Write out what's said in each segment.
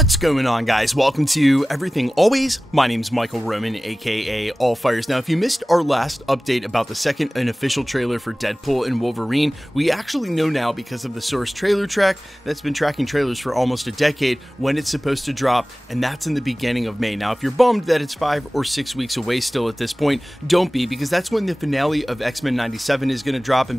What's going on guys? Welcome to Everything Always. My name's Michael Roman, aka All Fires. Now if you missed our last update about the second unofficial trailer for Deadpool and Wolverine, we actually know now because of the source trailer track that's been tracking trailers for almost a decade when it's supposed to drop, and that's in the beginning of May. Now if you're bummed that it's five or six weeks away still at this point, don't be because that's when the finale of X-Men 97 is going to drop, and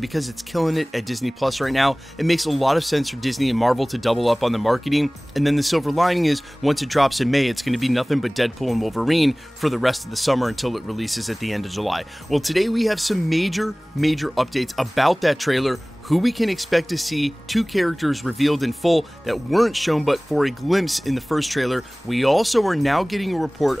because it's killing it at Disney Plus right now, it makes a lot of sense for Disney and Marvel to double up on the marketing, and then the silver lining is once it drops in May, it's going to be nothing but Deadpool and Wolverine for the rest of the summer until it releases at the end of July. Well, today we have some major, major updates about that trailer who we can expect to see two characters revealed in full that weren't shown but for a glimpse in the first trailer. We also are now getting a report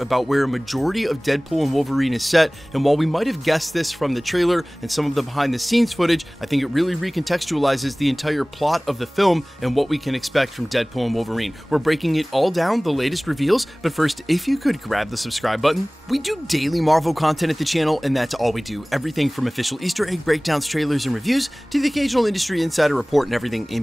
about where a majority of Deadpool and Wolverine is set, and while we might have guessed this from the trailer and some of the behind the scenes footage, I think it really recontextualizes the entire plot of the film and what we can expect from Deadpool and Wolverine. We're breaking it all down, the latest reveals, but first, if you could grab the subscribe button. We do daily Marvel content at the channel, and that's all we do. Everything from official Easter egg breakdowns, trailers, and reviews to the occasional occasional industry insider report and everything in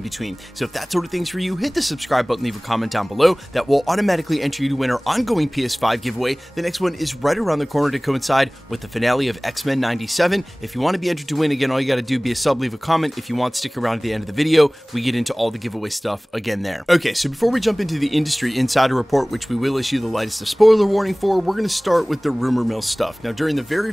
between. So if that sort of thing's for you, hit the subscribe button, leave a comment down below. That will automatically enter you to win our ongoing PS5 giveaway. The next one is right around the corner to coincide with the finale of X-Men 97. If you want to be entered to win, again, all you got to do be a sub, leave a comment. If you want, stick around at the end of the video. We get into all the giveaway stuff again there. Okay, so before we jump into the industry insider report, which we will issue the lightest of spoiler warning for, we're going to start with the rumor mill stuff. Now, during the very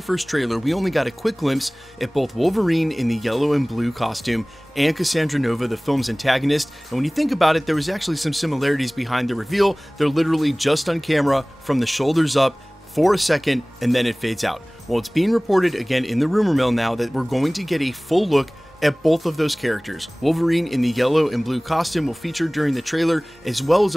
first trailer, we only got a quick glimpse at both Wolverine in the yellow and blue costume and Cassandra Nova, the film's antagonist. And when you think about it, there was actually some similarities behind the reveal. They're literally just on camera from the shoulders up for a second and then it fades out. Well, it's being reported again in the rumor mill now that we're going to get a full look at both of those characters. Wolverine in the yellow and blue costume will feature during the trailer, as well as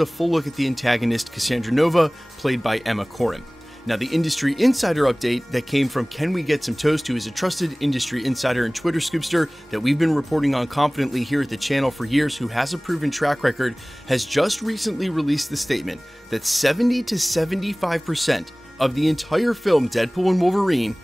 a full look at the antagonist Cassandra Nova, played by Emma Corrin. Now, the industry insider update that came from Can We Get Some Toast, who is a trusted industry insider and Twitter scoopster that we've been reporting on confidently here at the channel for years, who has a proven track record, has just recently released the statement that 70 to 75% of the entire film Deadpool and Wolverine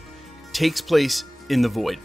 takes place in the void.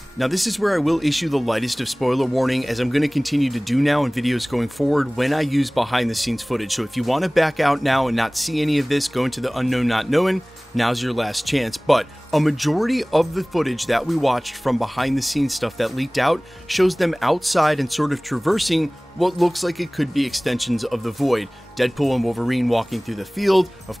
Now this is where I will issue the lightest of spoiler warning as I'm going to continue to do now in videos going forward when I use behind the scenes footage. So if you want to back out now and not see any of this, go into the unknown not knowing, now's your last chance. But a majority of the footage that we watched from behind the scenes stuff that leaked out shows them outside and sort of traversing what looks like it could be extensions of the void. Deadpool and Wolverine walking through the field, of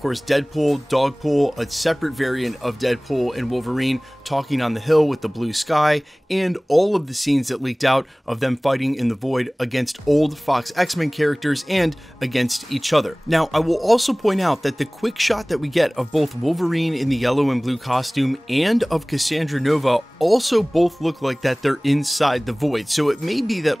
course, Deadpool, Dogpool, a separate variant of Deadpool and Wolverine talking on the hill with the blue sky, and all of the scenes that leaked out of them fighting in the void against old Fox X Men characters and against each other. Now, I will also point out that the quick shot that we get of both Wolverine in the yellow and blue costume and of Cassandra Nova also both look like that they're inside the void. So it may be that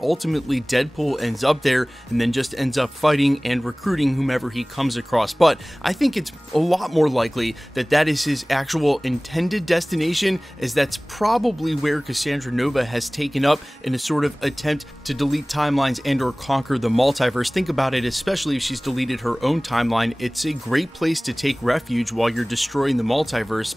ultimately Deadpool ends up there and then just ends up fighting and recruiting whomever he comes across. But I think it's a lot more likely that that is his actual intended destination, as that's probably where Cassandra Nova has taken up in a sort of attempt to delete timelines and or conquer the multiverse. Think about it, especially if she's deleted her own timeline. It's a great place to take refuge while you're destroying the multiverse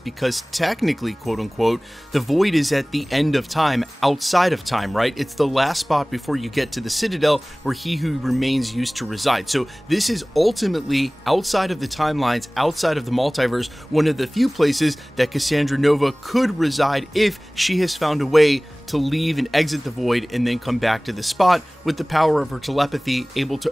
because technically, quote unquote, the void is at the end of time, outside of time, right? It's the last spot before you get to the Citadel where he who remains used to reside. So this is ultimately outside of the timelines, outside of the multiverse, one of the few places that Cassandra Nova could reside if she has found a way to leave and exit the void and then come back to the spot. With the power of her telepathy able to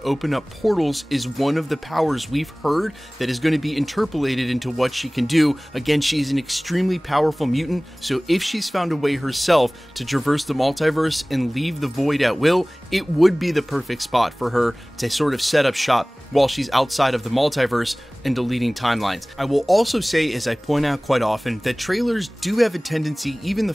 open up portals is one of the powers we've heard that is going to be interpolated into what she can do. Again she's an extremely powerful mutant so if she's found a way herself to traverse the multiverse and leave the void at will it would be the perfect spot for her to sort of set up shop while she's outside of the multiverse and deleting timelines. I will also say, as I point out quite often, that trailers do have a tendency, even the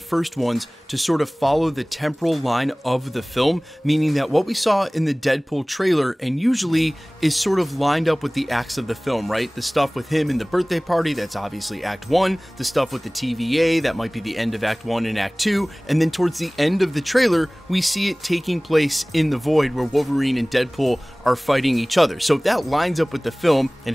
first ones, to sort of follow the temporal line of the film, meaning that what we saw in the Deadpool trailer and usually is sort of lined up with the acts of the film, right? The stuff with him in the birthday party, that's obviously Act 1, the stuff with the TVA, that might be the end of Act 1 and Act 2, and then towards the end of the trailer, we see it taking place in the void where Wolverine and Deadpool are fighting each other. So if that lines up with the film, and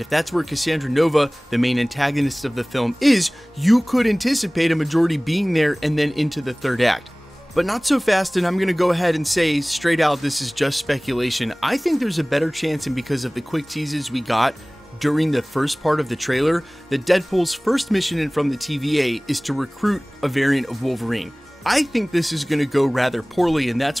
if that's where Cassandra Nova, the main antagonist of the film, is, you could anticipate a majority being there and then into the third act. but not so fast, and I'm going to go ahead and say straight out this is just speculation. I think there's a better chance, and because of the quick teases we got during the first part of the trailer, that Deadpool's first mission in from the TVA is to recruit a variant of Wolverine. I think this is going to go rather poorly, and that's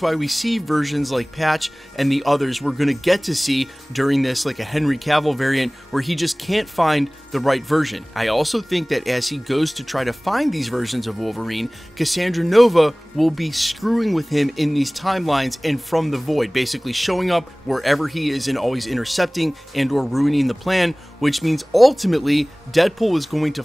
why we see versions like Patch and the others we're going to get to see during this, like a Henry Cavill variant, where he just can't find the right version. I also think that as he goes to try to find these versions of Wolverine, Cassandra Nova will be screwing with him in these timelines and from the void, basically showing up wherever he is and always intercepting and or ruining the plan, which means ultimately Deadpool is going to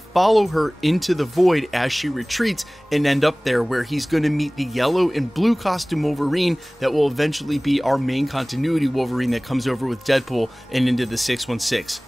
follow her into the void as she retreats and end up there where he's going to meet the yellow and blue costume Wolverine that will eventually be our main continuity Wolverine that comes over with Deadpool and into the 616.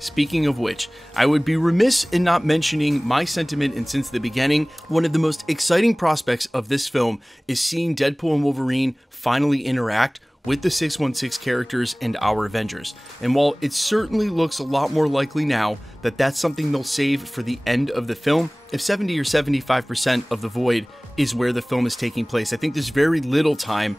Speaking of which, I would be remiss in not mentioning my sentiment and since the beginning, one of the most exciting prospects of this film is seeing Deadpool and Wolverine finally interact with the 616 characters and our Avengers. And while it certainly looks a lot more likely now that that's something they'll save for the end of the film, if 70 or 75% of the void is where the film is taking place. I think there's very little time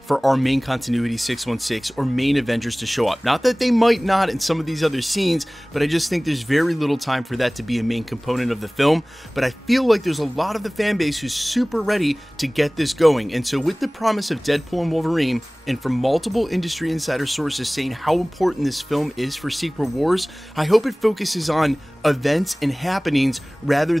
for our main continuity 616 or main Avengers to show up. Not that they might not in some of these other scenes, but I just think there's very little time for that to be a main component of the film. But I feel like there's a lot of the fan base who's super ready to get this going. And so with the promise of Deadpool and Wolverine, and from multiple industry insider sources saying how important this film is for Secret Wars, I hope it focuses on events and happenings rather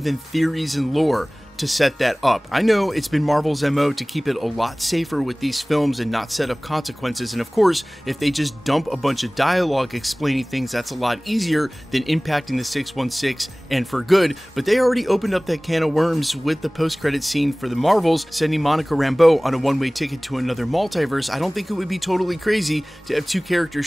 than theories and lore to set that up. I know it's been Marvel's MO to keep it a lot safer with these films and not set up consequences, and of course, if they just dump a bunch of dialogue explaining things, that's a lot easier than impacting the 616 and for good, but they already opened up that can of worms with the post-credit scene for the Marvels, sending Monica Rambeau on a one-way ticket to another multiverse. I don't think it would be totally crazy to have two characters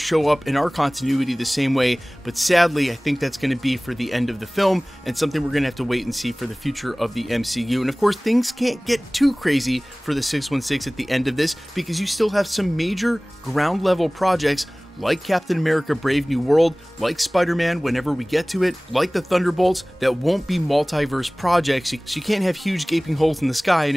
show up in our continuity the same way, but sadly, I think that's going to be for the end of the film, and something we're going to have to wait and see for the future of the MCU MCU. And of course, things can't get too crazy for the 616 at the end of this because you still have some major ground level projects like Captain America Brave New World, like Spider Man whenever we get to it, like the Thunderbolts, that won't be multiverse projects. So you can't have huge gaping holes in the sky in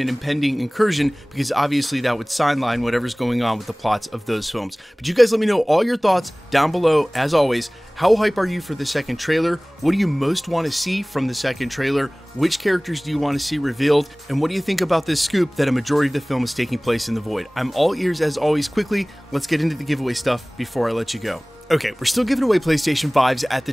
an impending incursion because obviously that would sideline whatever's going on with the plots of those films. But you guys let me know all your thoughts down below, as always. How hype are you for the second trailer? What do you most want to see from the second trailer? Which characters do you want to see revealed? And what do you think about this scoop that a majority of the film is taking place in the void? I'm all ears as always. Quickly, let's get into the giveaway stuff before I let you go. Okay, we're still giving away PlayStation 5s at the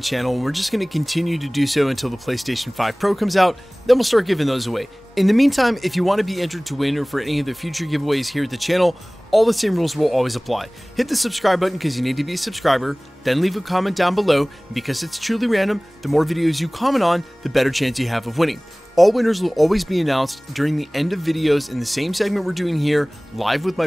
channel, and we're just going to continue to do so until the PlayStation 5 Pro comes out. Then we'll start giving those away. In the meantime, if you want to be entered to win or for any of the future giveaways here at the channel, all the same rules will always apply. Hit the subscribe button because you need to be a subscriber, then leave a comment down below, because it's truly random, the more videos you comment on, the better chance you have of winning. All winners will always be announced during the end of videos in the same segment we're doing here, live with my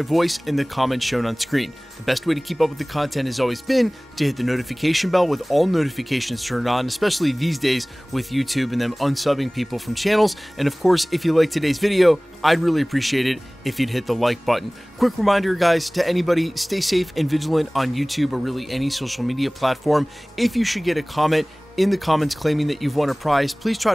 voice in the comments shown on screen. The best way to keep up with the content has always been to hit the notification bell with all notifications turned on, especially these days with YouTube and them unsubbing people from channels. And of course, if you like today's video, I'd really appreciate it if you'd hit the like button. Quick reminder, guys, to anybody, stay safe and vigilant on YouTube or really any social media platform. If you should get a comment, in the comments claiming that you've won a prize, please try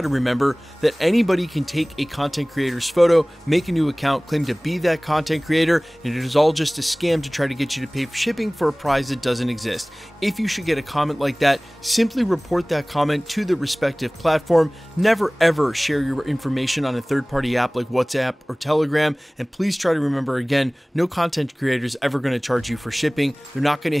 to remember that anybody can take a content creator's photo, make a new account, claim to be that content creator, and it is all just a scam to try to get you to pay for shipping for a prize that doesn't exist. If you should get a comment like that, simply report that comment to the respective platform. Never ever share your information on a third party app like WhatsApp or Telegram, and please try to remember again no content creator is ever going to charge you for shipping. They're not going to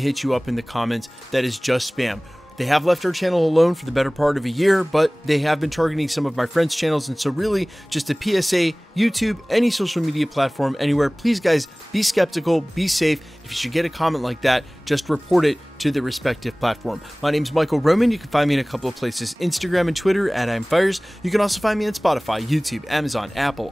hit you up in the comments. That is just spam. They have left our channel alone for the better part of a year, but they have been targeting some of my friends' channels. And so, really, just a PSA YouTube, any social media platform, anywhere, please, guys, be skeptical, be safe. If you should get a comment like that, just report it to the respective platform. My name is Michael Roman. You can find me in a couple of places Instagram and Twitter at I'm Fires. You can also find me on Spotify, YouTube, Amazon, Apple,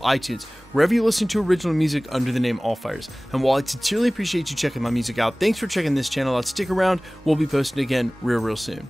iTunes, wherever you listen to original music under the name All Fires. And while I sincerely appreciate you checking my music out, thanks for checking this channel out. Stick around, we'll be posting again real, real soon.